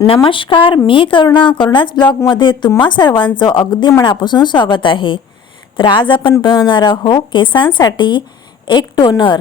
नमस्कार मी करुणा. करुणाच ब्लॉगमध्ये तुम्हा सर्वांचं अगदी मनापासून स्वागत आहे. तर आज आपण बनवणार आहोत केसांसाठी एक टोनर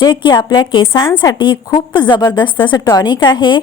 जे की आपल्या केसांसाठी खूप जबरदस्त असं टॉनिक आहे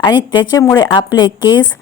आणि त्याच्यामुळे आपले केस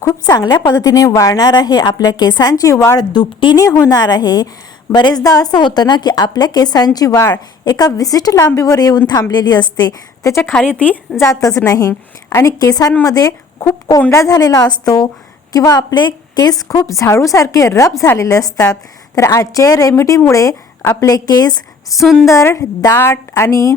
खूप चांगल्या पद्धतीने वाढणार आहे. आपल्या केसांची वाढ दुपटीने होणार आहे. बरेचदा असं होतं ना की आपल्या केसांची वाढ एका विशिष्ट लांबीवर येऊन थांबलेली असते. त्याच्याखाली ती जातच नाही. आणि केसांमध्ये खूप कोंडा झालेला असतो किंवा आपले केस खूप झाडूसारखे रफ झालेले असतात. तर आजच्या रेमिडीमुळे आपले केस सुंदर दाट आणि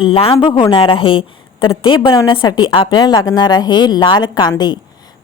लांब होणार आहे. तर ते बनवण्यासाठी आपल्याला लागणार आहे लाल कांदे.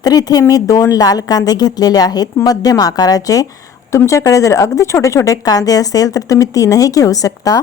तर इथे मी दोन लाल कांदे घेतलेले आहेत. मध्यम आकाराचे. तुमच्याकडे जर अगदी छोटे छोटे कांदे असेल तर तुम्ही तीनही घेऊ शकता.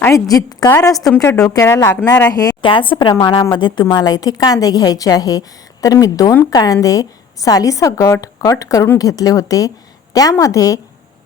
आणि जितका रस तुमच्या डोक्याला लागणार आहे त्याच प्रमाणामध्ये तुम्हाला इथे कांदे घ्यायचे आहे. तर मी दोन कांदे सालीसकट कट करून घेतले होते. त्यामध्ये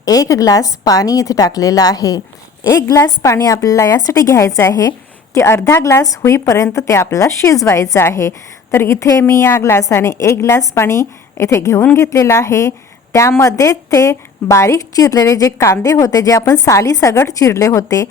एक ग्लास पाणी इथे टाकलेलं आहे. एक ग्लास पाणी आपल्याला यासाठी घ्यायचं आहे की अर्धा ग्लास होईपर्यंत ते आपल्याला शिजवायचं आहे. तर इथे मी या ग्लासाने एक ग्लास पाणी इथे घेऊन घेतलेलं आहे. त्यामध्ये ते बारीक चिरलेले जे कांदे होते जे आपण सालीसगट चिरले होते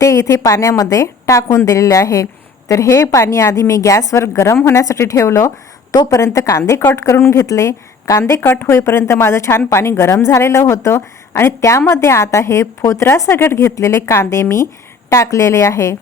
ते इथे पाण्यामध्ये टाकून दिलेले आहे. तर हे पाणी आधी मी गॅसवर गरम होण्यासाठी ठेवलं. तोपर्यंत कांदे कट करून घेतले. कांदे कट होईपर्यंत माझं छान पाणी गरम झालेलं होतं आणि त्यामध्ये आता हे फोतरासगट घेतलेले कांदे मी टाकलेले आहे.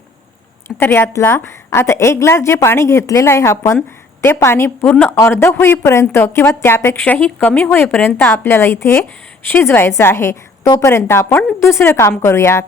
तर यातला आता एक ग्लास जे पाणी घेतलेलं आहे आपण ते पाणी पूर्ण अर्ध होईपर्यंत किंवा त्यापेक्षाही कमी होईपर्यंत आपल्याला इथे शिजवायचं आहे. तोपर्यंत आपण दुसरं काम करूयात.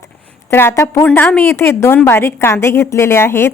तर आता पुन्हा मी इथे दोन बारीक कांदे घेतलेले आहेत.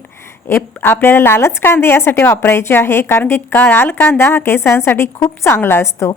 ए आपल्याला लालच कांदे यासाठी वापरायचे आहे कारण की का लाल कांदा हा केसांसाठी खूप चांगला असतो.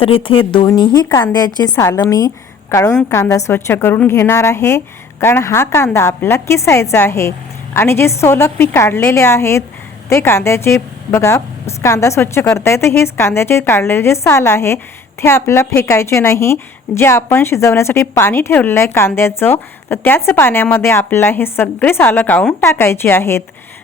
तर इथे दोन्हीही कांद्याची सालं मी काढून कांदा स्वच्छ करून घेणार आहे कारण हा कांदा आपल्याला किसायचा आहे. आणि जे सोलक मी काढलेले आहेत ते कांद्याचे बघा कांदा स्वच्छ करता येतं हे कांद्याचे काढलेले जे साल आहे ते आपल्याला फेकायचे नाही. जे आपण शिजवण्यासाठी पाणी ठेवलेलं आहे कांद्याचं तर त्याच पाण्यामध्ये आपल्याला हे सगळे सालं काढून टाकायचे आहेत.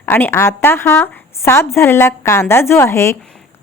आणि आता हा साफ झालेला कांदा जो आहे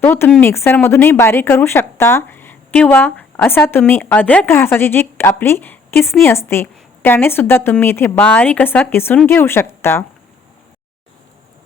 तो तुम्ही मिक्सरमधूनही बारीक करू शकता किंवा असा तुम्ही अद्रक घासाची जी आपली किसणी असते त्याने सुद्धा तुम्ही इथे बारीक असा किसून घेऊ शकता.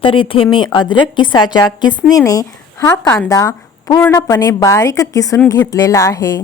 तर इथे मी अद्रक किसाच्या किसणीने हा कांदा पूर्णपणे बारीक किसून घेतलेला आहे.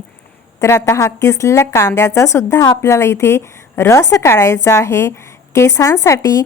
तर आता हा किसलेल्या कांद्याचा सुद्धा आपल्याला इथे रस काढायचा आहे. केसांसाठी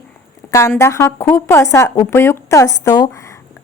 कांदा हा खूप असा उपयुक्त असतो.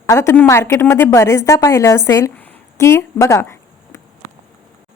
आता तुम्ही मार्केटमध्ये बरेचदा पाहिलं असेल की बघा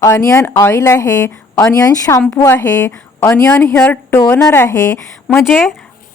ऑनियन ऑइल आहे ऑनियन शॅम्पू आहे ऑनियन हेअर टोनर आहे. म्हणजे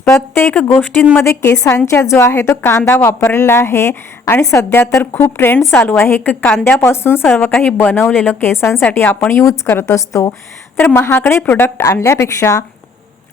प्रत्येक गोष्टींमध्ये केसांच्या जो आहे तो कांदा वापरलेला आहे आणि सध्या तर खूप ट्रेंड चालू आहे की कांद्यापासून सर्व काही बनवलेलं केसांसाठी आपण यूज करत असतो. तर महागडे प्रोडक्ट आणल्यापेक्षा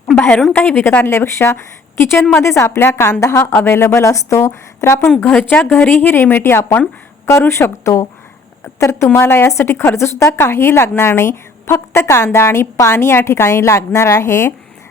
बाहेरून काही विकत आणल्यापेक्षा किचनमध्येच आपल्या कांदा हा अवेलेबल असतो. तर आपण घरच्या घरी ही रेमेडी आपण करू शकतो. तर तुम्हाला यासाठी खर्चसुद्धा काही लागणार नाही. फक्त कांदा आणि पाणी या ठिकाणी लागणार आहे.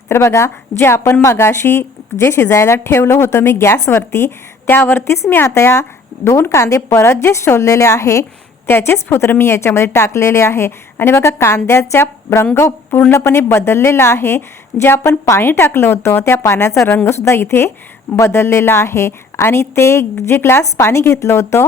तर बघा जे आपण मगाशी जे शिजायला ठेवलं होतं मी गॅसवरती त्यावरतीच मी आता या दोन कांदे परत जे शोधलेले आहे त्याचेच फोत्र मी याच्यामध्ये टाकलेले आहे. आणि बघा कांद्याचा रंग पूर्णपणे बदललेला आहे. जे आपण पाणी टाकलं होतं त्या पाण्याचा रंगसुद्धा इथे बदललेला आहे. आणि ते जे ग्लास पाणी घेतलं होतं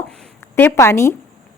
ते पाणी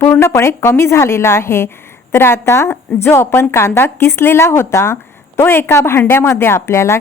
पूर्णपणे कमी झालेलं आहे. तर आता जो आपण कांदा किसलेला होता तो एका भांड्यामध्ये आपल्याला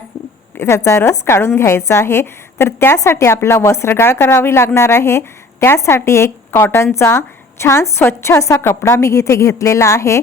त्याचा रस काढून घ्यायचा आहे. तर त्यासाठी आपला वस्त्रगाळ करावी लागणार आहे. त्यासाठी एक कॉटनचा छान स्वच्छ असा कपडा मी इथे घेतलेला आहे.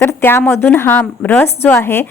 तर त्यामधून हा रस जो आहे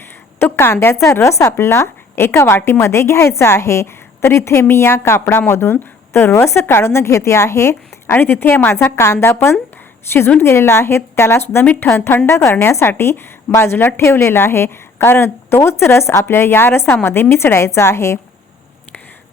तो कांद्याचा रस आपला एका वाटीमध्ये घ्यायचा आहे. तर इथे मी या कापडामधून तो रस काढून घेते आहे आणि तिथे माझा कांदा पण शिजून गेलेला आहे. त्यालासुद्धा मी ठ थंड करण्यासाठी बाजूला ठेवलेला आहे. कारण तोच रस आपल्याला या रसामध्ये मिसळायचा आहे.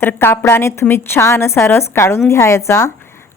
तर कापडाने तुम्ही छान असा रस काढून घ्यायचा.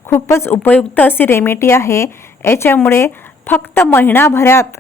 खूपच उपयुक्त अशी रेमेडी आहे. याच्यामुळे फक्त महिनाभरात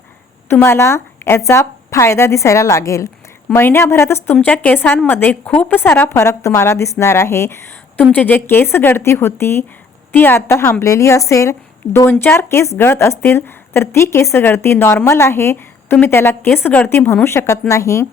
तुम्हाला याचा फायदा दिसायला लागेल. महिन्याभरातच तुमच्या केसांमध्ये खूप सारा फरक तुम्हाला दिसणार आहे. तुमचे जे केस गळती होती ती आता थांबलेली असेल. दोन चार केस गळत असतील तर ती केस गळती नॉर्मल आहे. तुम्ही त्याला केस गळती म्हणू शकत नाही.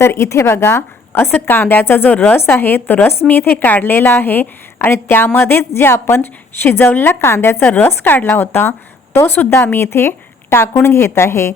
तर इथे बघा असं कांद्याचा जो रस आहे तो रस मी इथे काढलेला आहे आणि त्यामध्येच जे आपण शिजवलेला कांद्याचा रस काढला होता तो सुद्धा मी इथे टाकून घेत आहे.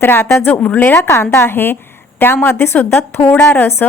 तर आता जो उरलेला कांदा आहे त्यामध्ये सुद्धा थोडा रस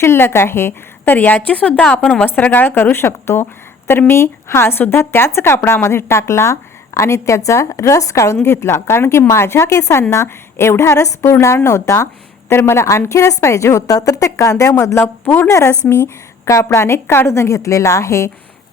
शिल्लक आहे. तर याची सुद्धा आपण वस्त्रगाळ करू शकतो. तर मी हा सुद्धा त्याच कापडामध्ये टाकला. आणि त्याचा रस काढून घेतला. कारण की माझ्या केसांना एवढा रस पुरणार नव्हता. तर मला आणखी रस पाहिजे होता. तर त्या कांद्यामधला पूर्ण रस मी कापडाने काढून घेतलेला आहे.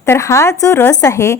तर हा जो रस आहे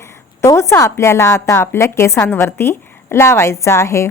तोच आपल्याला आता आपल्या केसांवरती लावायचा आहे.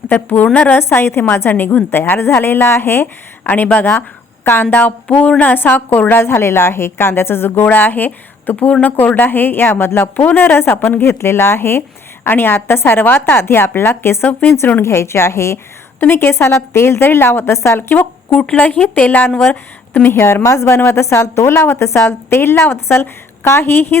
तर पूर्ण रस हा इथे माझा निघून तयार झालेला आहे. आणि बघा कांदा पूर्ण असा कोरडा झालेला आहे. कांद्याचा जो गोळा आहे तो पूर्ण कोरडा आहे. यामधला पूर्ण रस आपण घेतलेला आहे. आणि आता सर्वात आधी आपल्याला केस विंचरून घ्यायचे आहे. तुम्ही केसाला तेल जरी लावत असाल किंवा कुठलंही तेलांवर तुम्ही हेअर मास्क बनवत असाल तो लावत असाल तेल लावत असाल काहीही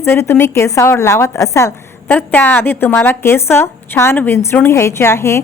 जरी तुम्ही केसावर लावत असाल तर त्याआधी तुम्हाला केस छान विंचरून घ्यायचे आहे.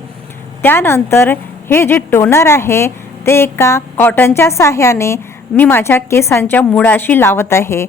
त्यानंतर हे जे टोनर आहे ते एका कॉटनच्या साह्याने मी माझ्या केसांच्या मुळाशी लावत आहे.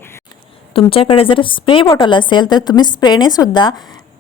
तुमच्याकडे जर स्प्रे बॉटल असेल तर तुम्ही स्प्रेने सुद्धा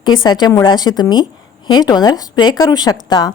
केसाच्या मुळाशी तुम्ही हे टोनर स्प्रे करू शकता.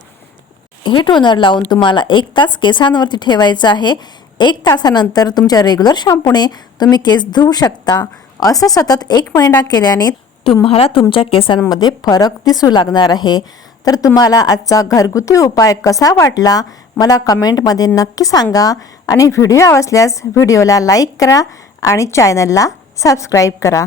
हे टोनर लावून तुम्हाला एक तास केसांवरती ठेवायचं आहे. एक तासानंतर तुमच्या रेग्युलर शॅम्पूने तुम्ही केस धुवू शकता. असं सतत एक महिना केल्याने तुम्हाला तुमच्या केसांमध्ये फरक दिसू लागणार आहे. तर तुम्हाला आजचा घरगुती उपाय कसा वाटला मला कमेंटमध्ये नक्की सांगा. आणि व्हिडिओ आवडल्यास व्हिडिओला लाईक करा आणि चॅनलला सबस्क्राईब करा.